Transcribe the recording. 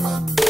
Música